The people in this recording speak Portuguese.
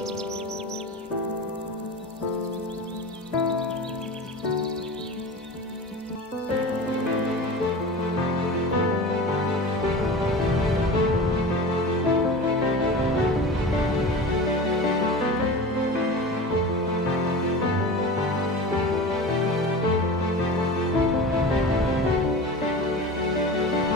Música